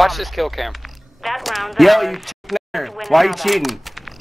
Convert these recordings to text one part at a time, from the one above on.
Watch this kill cam. That round. Yo, uh, you nerd. Why are you cheating?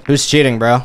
Who's cheating, bro?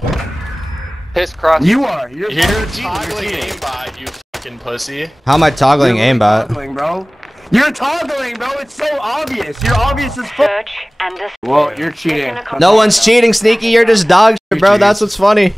Piss cross. You are. You're, You're fucking cheating. You're toggling cheating. aimbot, you fucking pussy. How am I toggling You're aimbot? toggling, bro. You're toggling, bro. It's so obvious. You're obvious as fuck. Search and destroy. Well, you're cheating. No one's cheating, Sneaky. You're just dog shit, bro. That's what's funny.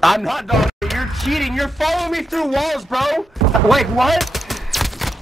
I'm not dog. You're cheating. You're following me through walls, bro. Wait, what?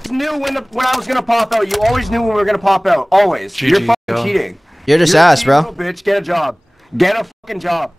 Knew when the, when I was gonna pop out. You always knew when we were gonna pop out. Always. You're fucking yo. cheating. You're just You're ass, cheating bro. Bitch, get a job. Get a fucking job.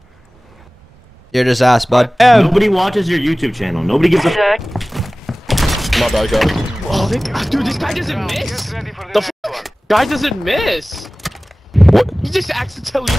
You're just ass, bud. Nobody watches your YouTube channel. Nobody gives a Search. My bad, guy. Oh, they, dude, this guy doesn't miss. The fuck? Guy doesn't miss. What? He just accidentally.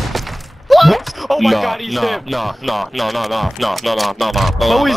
What? Oh my no, god, he's no, him. no, no, no, no, no, no, no, no, no, no, no. Oh,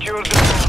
Secure the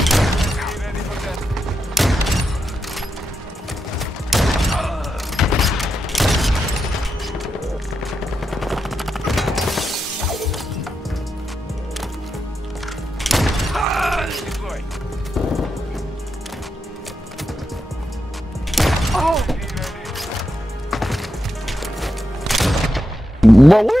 Bro,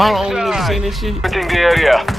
i don't want to see this shit. Protecting the area.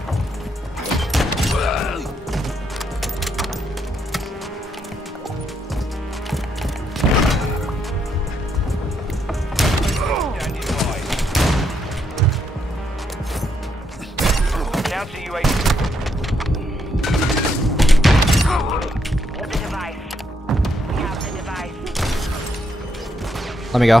Let me go.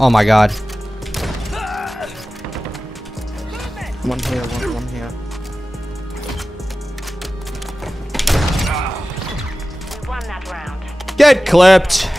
Oh my god. One here, one, one here. We won that round. Get clipped.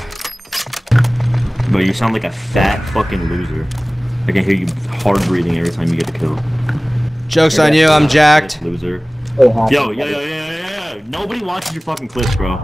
But you sound like a fat fucking loser. I can hear you hard breathing every time you get the kill. Joke's on you. I'm jacked. Loser. Yo, yo, yo, yo, yo, yo, yo. Nobody watches your fucking clips, bro.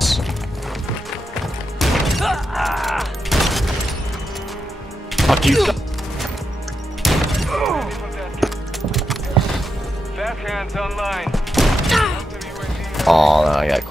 Fuck you. Fast hands online. Oh, no, I got.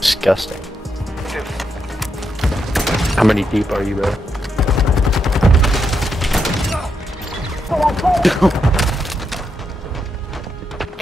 Disgusting. How many deep are you, bro?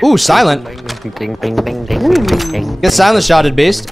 Ooh, silent. Get silent shotted, beast.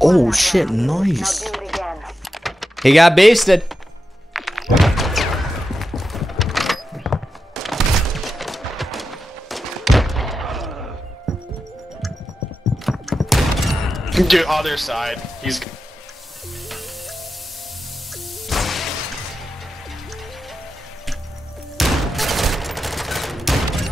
Oh shit, nice. He got beasted. Dude, other side. He's.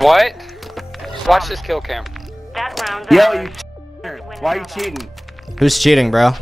What? Watch this kill cam. That round. Yo, you nerd. Why are you cheating? Who's cheating, bro?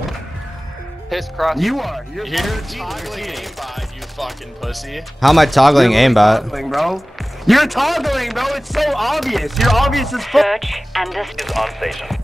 Piss cross. You are. You're, You're fucking cheating. toggling You're cheating. aimbot, you fucking pussy. How am I toggling You're aimbot? toggling, bro. You're toggling, bro. It's so obvious. You're obvious as fuck. Search and destroy. Is on station.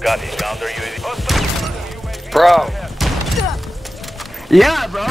Got it. Counter UAV. Bro. Yeah, bro.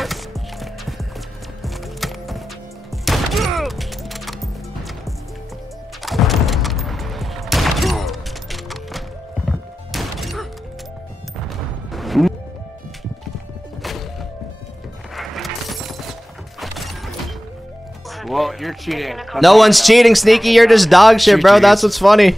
Well, you're cheating. No one's cheating, Sneaky. You're just dog shit, bro. That's what's funny.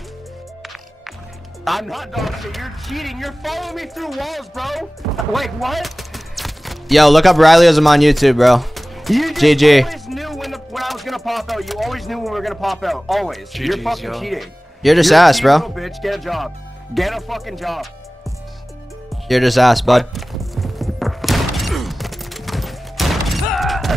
I'm not dog shit. You're cheating. You're following me through walls, bro. Wait, what? Yo, look up Rileyizm on YouTube, bro. You GG. always knew when the when I was gonna pop out. You always knew when we were gonna pop out. Always. You're fucking yo. cheating. You're just You're ass, bro. Bitch, get a job. Get a fucking job. You're just ass, bud.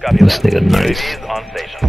Copy This that. nigga nice. On station.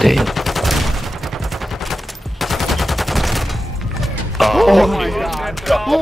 Damn. Oh, oh my god. Oh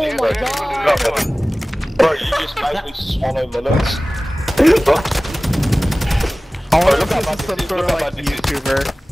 Bro, you just made me swallow bullets. Oh, look this at is my some disease, sort look of at my like. YouTuber.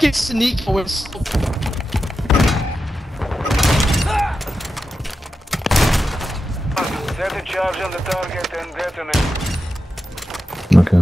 Fucking sneak was Set a charge on the target and detonate. Okay.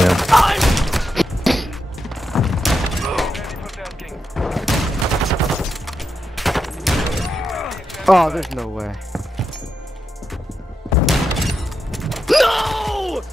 Alpha. Oh, there's no way. No!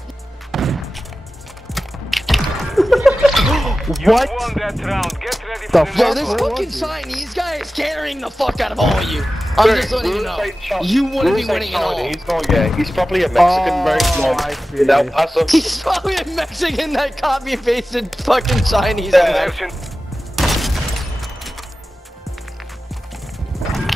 What? won that round. Get ready for the, Yo, this fucking Chinese guy is carrying the fuck out of all of you. I'm just letting you know. You wouldn't be winning at all. He's not yeah, he's probably a Mexican oh, very Oh, I small. see. Now pass him. He's probably a Mexican that copy and pasted fucking Chinese. Yeah.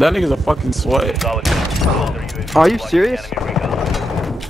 That nigga's a fucking sweat. Solid Other UAV Are you serious?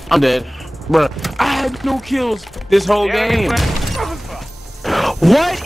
I'm dead. Bruh, I had no kills this whole game. What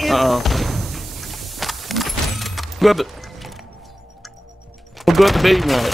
is Uh oh. Got the. Got the baby man.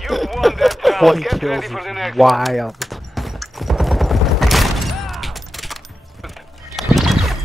You won that round. Twenty Get kills ready for the next one. Wild.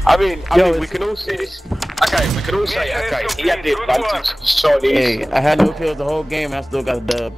I mean, I Yo, mean, we can all see this. Okay, we can all say, okay, he had the advantage. He's Chinese. Hey, I had no kills the whole game. I still got a dub.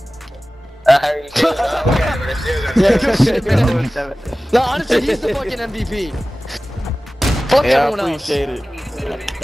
Uh, how you doing? Okay, let's do that. Yeah, good shit, man. No, honestly, he's the fucking MVP. Fuck Yeah, I everyone else. appreciate it.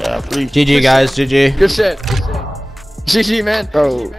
Yeah, I appreciate GG, guys. GG. Good shit. GG, man. Bro,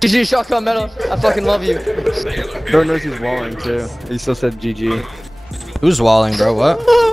GG, shotgun metal. I fucking love you. Bro knows he's walling too. He still said GG. Who's walling, bro? What?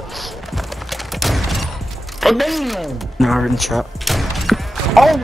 Nah, we're in trap. Oh,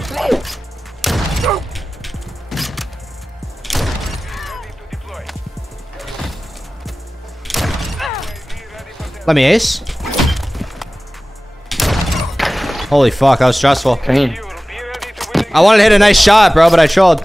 Let me ace. Holy fuck, that was stressful. Be ready to win. I wanted to hit a nice shot, bro, but I trolled.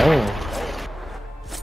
Oh.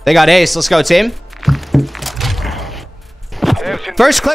They got ace. Let's go, team. First clip.